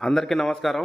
అందరికీ నమస్కారం.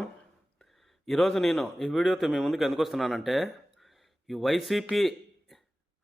ఈరోజు నేను ఈ వీడియోతో మీ ముందుకు ఎందుకు వస్తున్నానంటే ఈ వైసీపీ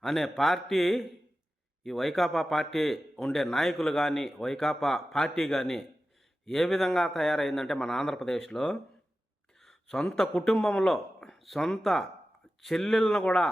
అనే పార్టీ ఈ వైకాపా పార్టీ ఉండే నాయకులు కానీ వైకాపా పార్టీ కానీ ఏ విధంగా తయారైందంటే మన ఆంధ్రప్రదేశ్లో సొంత కుటుంబంలో సొంత చెల్లెలను కూడా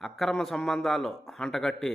అక్రమ సంబంధాలు అంటగట్టి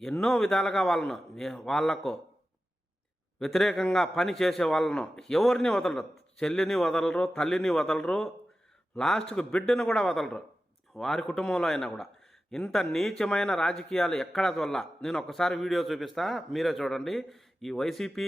ఎన్నో విధాలుగా వాళ్ళను వాళ్ళకు వ్యతిరేకంగా పని చేసే వాళ్ళను ఎవరిని వదలరు? చెల్లిని వదలరు తల్లిని వదలరు లాస్ట్కు బిడ్డను కూడా వదలరు. వారి కుటుంబంలో అయినా కూడా. ఇంత నీచమైన రాజకీయాలు ఎక్కడ వల్ల? నేను ఒకసారి వీడియో చూపిస్తా మీరే చూడండి. ఈ వైసీపీ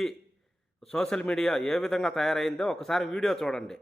సోషల్ మీడియా ఏ విధంగా తయారైందో ఒకసారి వీడియో చూడండి.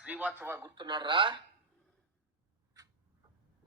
శ్రీవాత్సవ గుర్తున్నారా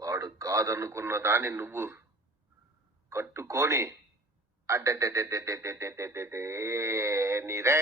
వాడు కాదనుకున్న దాన్ని నువ్వు కట్టుకొని నీరే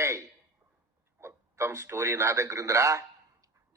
మొత్తం స్టోరీ నా దగ్గర ఉందిరా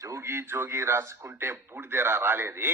జోగి జోగి రాసుకుంటే బూడిదేరా రాలేది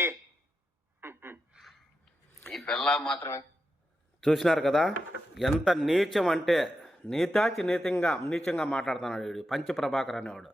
ఈ పిల్ల మాత్రమే చూసినారు కదా ఎంత నీచం అంటే నీతాచి నీతంగా నీచంగా మాట్లాడుతున్నాడు వీడు పంచప్రభాకర్ అనేవాడు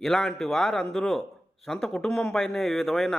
ఇలాంటి వారు అందరూ సొంత కుటుంబం పైనే ఈ విధమైన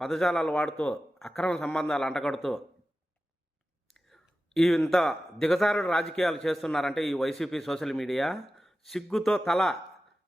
పదజాలాలు వాడుతూ అక్రమ సంబంధాలు అంటగడుతూ ఇంత దిగజారుడు రాజకీయాలు చేస్తున్నారంటే ఈ వైసీపీ సోషల్ మీడియా సిగ్గుతో తల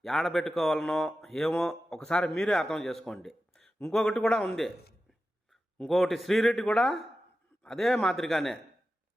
ఏడబెట్టుకోవాలనో ఏమో ఒకసారి మీరే అర్థం చేసుకోండి. ఇంకొకటి కూడా ఉంది. ఇంకొకటి శ్రీరెడ్డి కూడా అదే మాదిరిగానే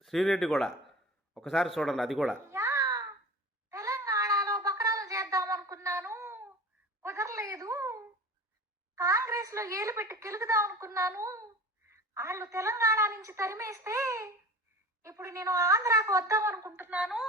శ్రీరెడ్డి కూడా ఒకసారి చూడండి అది కూడా. తెలంగాణలో బకరాలు చేద్దాం అనుకున్నాను కుదరలేదు. కాంగ్రెస్లో ఏలు పెట్టి గెలుగుదాం అనుకున్నాను వాళ్ళు తెలంగాణ నుంచి తరిమేస్తే ఇప్పుడు నేను ఆంధ్రాకు వద్దాం అనుకుంటున్నాను.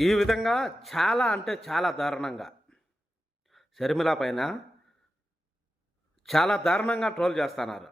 ఈ విధంగా చాలా అంటే చాలా దారుణంగా. షర్మిల పైన చాలా దారుణంగా ట్రోల్ చేస్తున్నారు.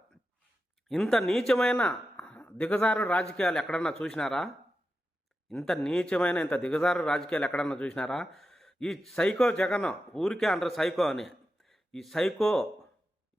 ఇంత నీచమైన దిగజారు రాజకీయాలు ఎక్కడన్నా చూసినారా? ఇంత నీచమైన ఇంత దిగజారు రాజకీయాలు ఎక్కడన్నా చూసినారా? ఈ సైకో జగన్ ఊరికే అంటారు సైకో అని. ఈ సైకో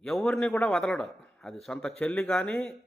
ఎవరిని కూడా వదలడు. అది సొంత చెల్లి కానీ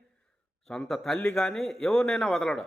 సొంత తల్లి కానీ ఎవరినైనా వదలడు.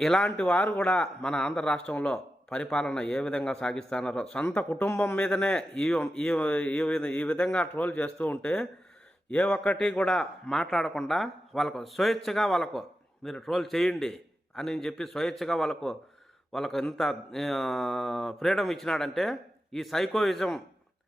ఇలాంటి వారు కూడా మన ఆంధ్ర రాష్ట్రంలో పరిపాలన ఏ విధంగా సాగిస్తున్నారో సొంత కుటుంబం మీదనే ఈ ఈ ఈ ఈ విధంగా ట్రోల్ చేస్తూ ఉంటే ఏ ఒక్కటి కూడా మాట్లాడకుండా వాళ్ళకు స్వేచ్ఛగా వాళ్ళకు మీరు ట్రోల్ చేయండి అని చెప్పి స్వేచ్ఛగా వాళ్ళకు వాళ్ళకు ఎంత ఫ్రీడమ్ ఇచ్చినాడంటే ఈ సైకోయిజం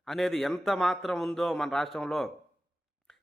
అనేది ఎంత మాత్రం ఉందో మన రాష్ట్రంలో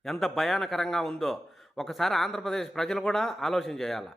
ఎంత భయానకరంగా ఉందో ఒకసారి ఆంధ్రప్రదేశ్ ప్రజలు కూడా ఆలోచన చేయాలి?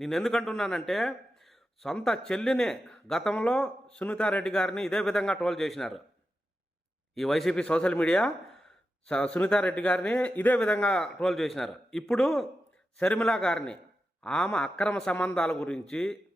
నేను ఎందుకంటున్నానంటే సొంత చెల్లిని గతంలో సునీతారెడ్డి గారిని ఇదే విధంగా ట్రోల్ చేసినారు. ఈ వైసీపీ సోషల్ మీడియా స- సునీతారెడ్డి గారిని ఇదే విధంగా ట్రోల్ చేసినారు. ఇప్పుడు శర్మిల గారిని ఆమె అక్రమ సంబంధాల గురించి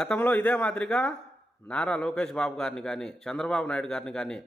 గతంలో ఇదే మాదిరిగా నారా లోకేష్ బాబు గారిని కానీ చంద్రబాబు నాయుడు గారిని కానీ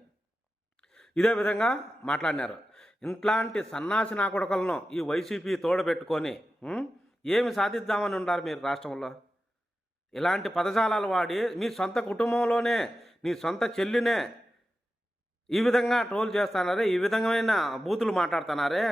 ఇదే విధంగా మాట్లాడినారు. ఇట్లాంటి సన్నాసి నా కొడుకలను ఈ వైసీపీ తోడబెట్టుకొని ఏమి సాధిద్దామని ఉన్నారు మీరు రాష్ట్రంలో? ఇలాంటి పదజాలాలు వాడి మీ సొంత కుటుంబంలోనే నీ సొంత చెల్లినే ఈ విధంగా ట్రోల్ చేస్తున్నారే ఈ విధమైన బూతులు మాట్లాడుతున్నారే?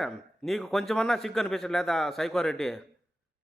నీకు కొంచెమన్నా సిగ్గు అనిపించలేదా సైకోరెడ్డి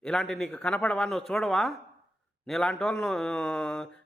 ఇలాంటి నీకు కనపడవా? నువ్వు చూడవా? నీ ఇలాంటి వాళ్ళను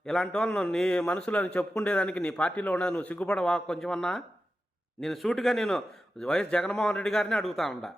ఇలాంటి వాళ్ళను నీ మనసులో చెప్పుకునేదానికి నీ పార్టీలో ఉండదు నువ్వు సిగ్గుపడవా కొంచెమన్నా? నేను సూటిగా నేను వైఎస్ జగన్మోహన్ రెడ్డి గారిని అడుగుతా ఉండా.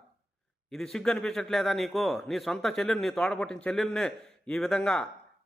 ఇది సిగ్గు అనిపించట్లేదా నీకు? నీ సొంత చెల్లెలు నీ తోడబొట్టిన చెల్లెల్ని ఈ విధంగా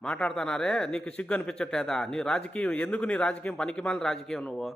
మాట్లాడుతున్నారే? నీకు సిగ్గు అనిపించట్లేదా నీ రాజకీయం ఎందుకు నీ రాజకీయం పనికిమాలిన రాజకీయం నువ్వు?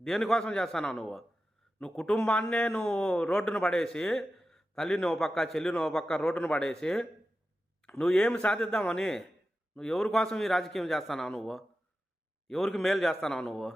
దేనికోసం చేస్తున్నావు నువ్వు? నువ్వు కుటుంబాన్నే నువ్వు రోడ్డును పడేసి తల్లిని ఓ పక్క చెల్లిని ఓ పక్క రోడ్డును పడేసి నువ్వు ఏమి సాధిద్దామని నువ్వు ఎవరి కోసం ఈ రాజకీయం చేస్తున్నావు నువ్వు? ఎవరికి మేలు చేస్తున్నావు నువ్వు?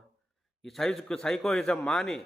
ఈ సైజుకు సైకోయిజం మాని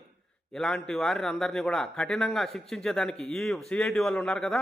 ఇలాంటి వారిని అందరినీ కూడా కఠినంగా శిక్షించేదానికి ఈ సిఐడి వాళ్ళు ఉన్నారు కదా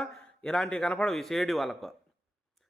ఇలాంటివి కనపడవు ఈ సిఐడి వాళ్ళకు.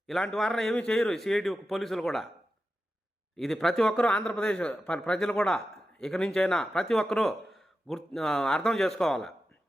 ఇలాంటి వారిని ఏమీ చేయరు ఈ సిఐడి పోలీసులు కూడా. ఇది ప్రతి ఒక్కరూ ఆంధ్రప్రదేశ్ ప్రజలు కూడా ఇక నుంచైనా ప్రతి ఒక్కరూ గుర్ అర్థం చేసుకోవాలి.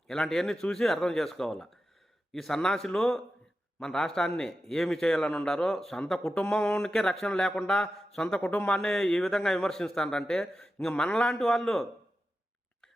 ఇలాంటివన్నీ చూసి అర్థం చేసుకోవాలి. ఈ సన్నాసులు మన రాష్ట్రాన్ని ఏమి చేయాలని ఉండారో సొంత కుటుంబంకే రక్షణ లేకుండా సొంత కుటుంబాన్ని ఈ విధంగా విమర్శిస్తానంటే ఇంక మనలాంటి వాళ్ళు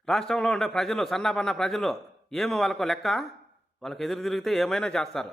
రాష్ట్రంలో ఉండే ప్రజలు సన్నాపన్న ప్రజలు ఏమి వాళ్ళకు లెక్క? వాళ్ళకి ఎదురు తిరిగితే ఏమైనా చేస్తారు.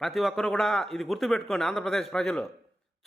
ప్రతి ఒక్కరు కూడా ఇది గుర్తుపెట్టుకోండి ఆంధ్రప్రదేశ్ ప్రజలు.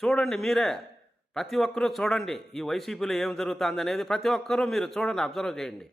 చూడండి మీరే. ప్రతి ఒక్కరూ చూడండి ఈ వైసీపీలో ఏం జరుగుతుంది అనేది ప్రతి ఒక్కరూ మీరు చూడండి అబ్జర్వ్ చేయండి.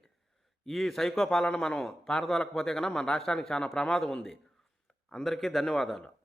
ఈ సైకో పాలన మనం పారదోలకపోతే కన్నా మన రాష్ట్రానికి చాలా ప్రమాదం ఉంది. అందరికీ ధన్యవాదాలు.